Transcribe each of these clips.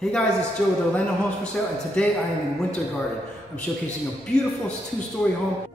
Hey guys, it's Joe with Orlando Homes for Sale, and today I am in Winter Garden. I'm showcasing a beautiful two-story home.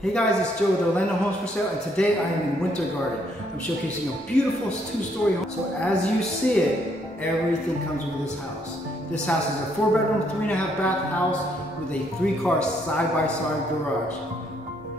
Hey guys, it's Joe with Orlando Homes for Sale, and today I am in Winter Garden. I'm showcasing a beautiful two-story home. So as you see it, everything comes with this house. This house is a four bedroom, three and a half bath house with a three car side by side garage.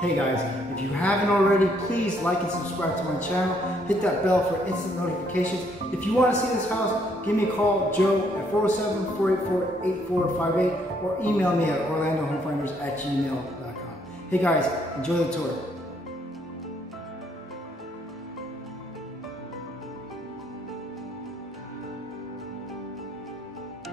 Hey guys, if you haven't already, please like and subscribe to my channel. Hit that bell for instant notifications. If you want to see this house, give me a call, Joe, at 407-484-8458 or email me at orlandohomefinders at gmail.com. Hey guys, enjoy the tour.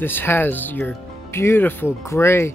This has your beautiful gray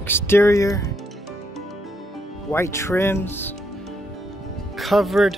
exterior, white trims, covered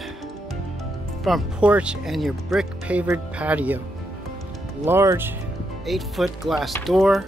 front porch, and your brick pavered patio. Large 8 foot glass door.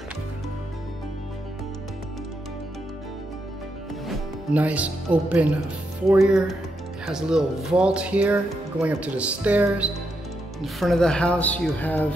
Nice open foyer. It has a little vault here going up to the stairs. In front of the house you have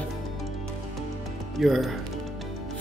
your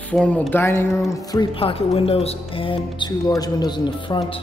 formal dining room, three pocket windows and two large windows in the front.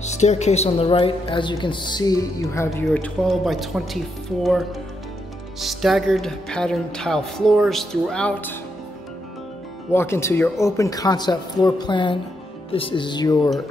Staircase on the right, as you can see, you have your 12 by 24 staggered pattern tile floors throughout. Walk into your open concept floor plan. This is your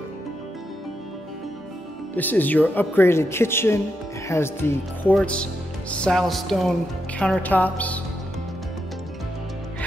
this is your upgraded kitchen. It has the quartz silestone countertops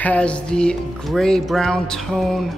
has the gray brown tone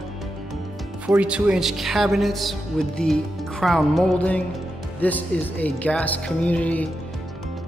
42 inch cabinets with the crown molding. This is a gas community.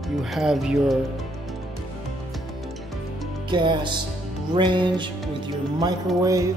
You have your gas range with your microwave.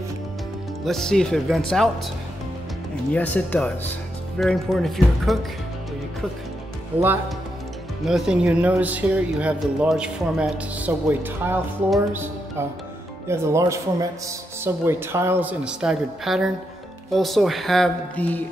Let's see if it vents out. And yes, it does. It's very important if you're a cook or you cook a lot. Another thing you notice here, you have the large format subway tile floors. Uh, you have the large format subway tiles in a staggered pattern. Also have the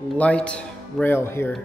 light rail here.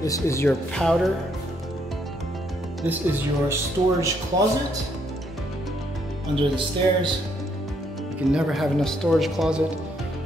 This is your powder. This is your storage closet under the stairs. You can never have enough storage closet.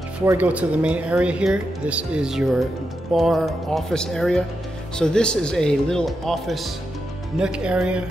Before I go to the main area here, this is your bar office area. So this is a little office nook area.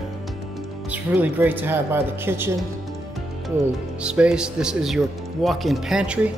It's really great to have by the kitchen. Little space. This is your walk-in pantry.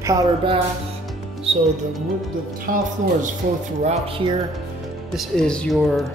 Powder bath. So the, the tile floors flow throughout here. This is your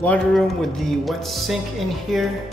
laundry room with the wet sink in here.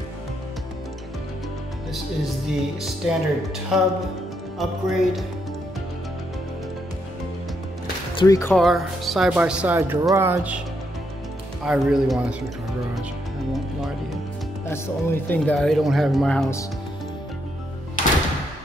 This is the standard tub upgrade three car side by side garage. I really want a three car garage. I won't lie to you. That's the only thing that I don't have in my house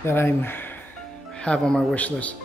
that I have on my wish list.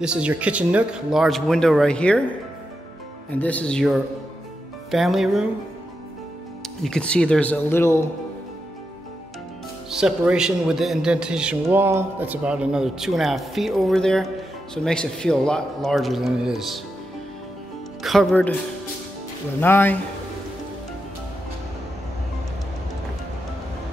This is your kitchen nook, large window right here. And this is your family room. You can see there's a little separation with the indentation wall. That's about another two and a half feet over there. So it makes it feel a lot larger than it is. Covered lanai.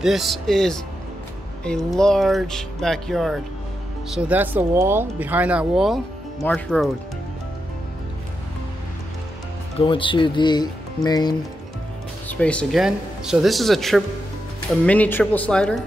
This is a large backyard. So that's the wall, behind that wall, Marsh Road. Go into the main space again. So this is a trip, a mini triple slider.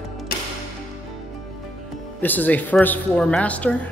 This is a first floor master.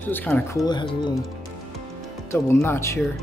This is kind of cool. It has a little double notch here.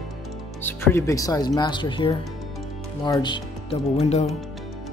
It's a pretty big size master here. Large double window,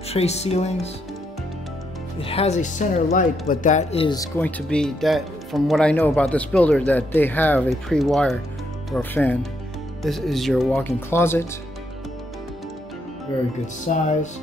tray ceilings. It has a center light, but that is going to be that from what I know about this builder that they have a pre-wire for a fan. This is your walk-in closet. Very good size.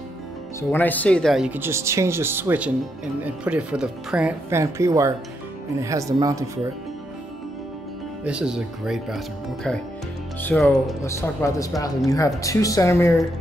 So when I say that, you can just change the switch and, and, and put it for the fan pre-wire and it has the mounting for it. This is a great bathroom. Okay, so let's talk about this bathroom. You have two centimeter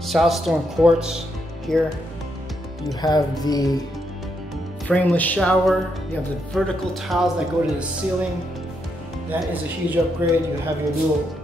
Southstone quartz here. You have the frameless shower. You have the vertical tiles that go to the ceiling. That is a huge upgrade. You have your little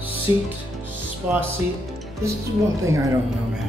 seat, spa seat. This is one thing I don't know, man.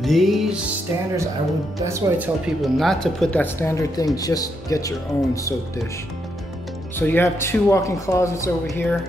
These standards, I would, that's why I tell people not to put that standard thing, just get your own soap dish. So you have two walk-in closets over here,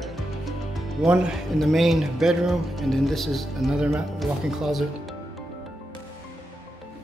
one in the main bedroom, and then this is another walk-in closet.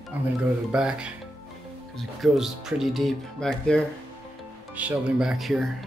I'm gonna go to the back because it goes pretty deep back there. Shelving back here.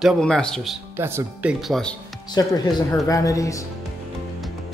Double masters, that's a big plus. Separate his and her vanities.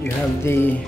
You have the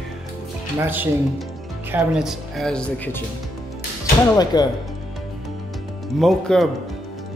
matching cabinets as the kitchen. It's kind of like a mocha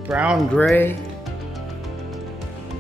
brown gray.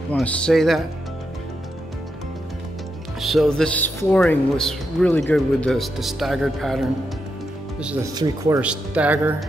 Want to say that? So this flooring was really good with the, the staggered pattern. This is a three quarter stagger.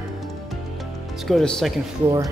Let's go to the second floor.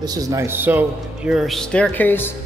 This is nice. So your staircase,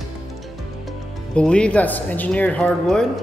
believe that's engineered hardwood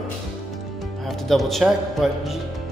have to double check, but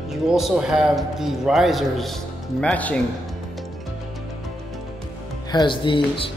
you also have the risers matching. Has these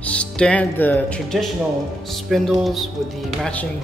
stand the traditional spindles with the matching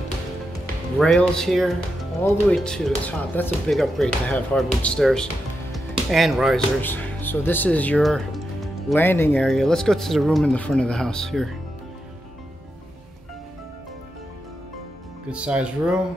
rails here all the way to the top. That's a big upgrade to have hardwood stairs and risers. So this is your landing area. Let's go to the room in the front of the house here. Good sized room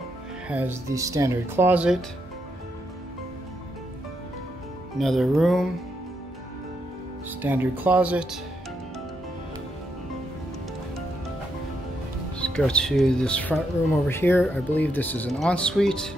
has the standard closet, another room, standard closet. Let's go to this front room over here. I believe this is an ensuite.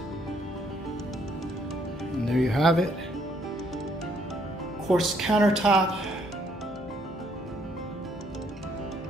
And there you have it. Quartz countertop.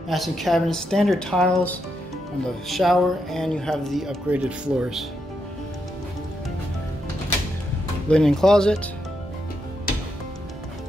Matching cabinets, standard tiles the shower and you have the upgraded floors. Linen closet.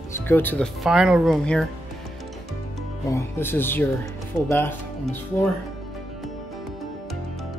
Let's go to the final room here. Well, this is your full bath on this floor.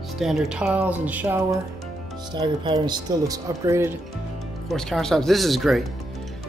Standard tiles in the shower. Stagger pattern still looks upgraded. Of course, countertops. This is great.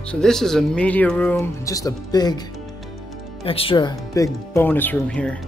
So this is a media room, just a big, extra big bonus room here.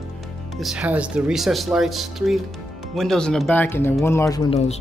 This has the recessed lights, three windows in the back, and then one large windows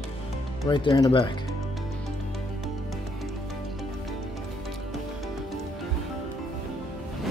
right there in the back.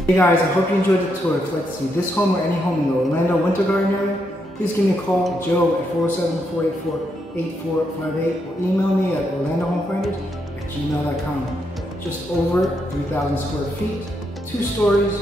Hey guys, I hope you enjoyed the tour. If you'd like to see this home or any home in the Orlando Winter Garden area, please give me a call, Joe at 407-484-8458 or email me at orlandohomefinders at gmail.com. Just over 3,000 square feet, two stories,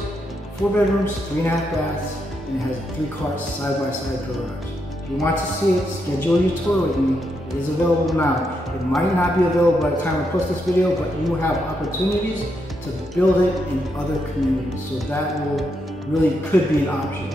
four bedrooms, three and a half baths, and it has a three car side by side garage. If you want to see it, schedule your tour with me. It is available now. It might not be available by the time I post this video, but you have opportunities to build it in other communities. So that will really could be an option.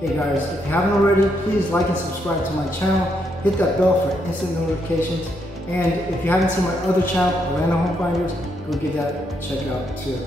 Hey guys, if you haven't already, please like and subscribe to my channel. Hit that bell for instant notifications. And if you haven't seen my other channel, Orlando Home Finders, go get that check out too.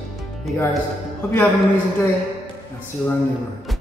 Hey guys, hope you have an amazing day. I'll see you around the neighborhood.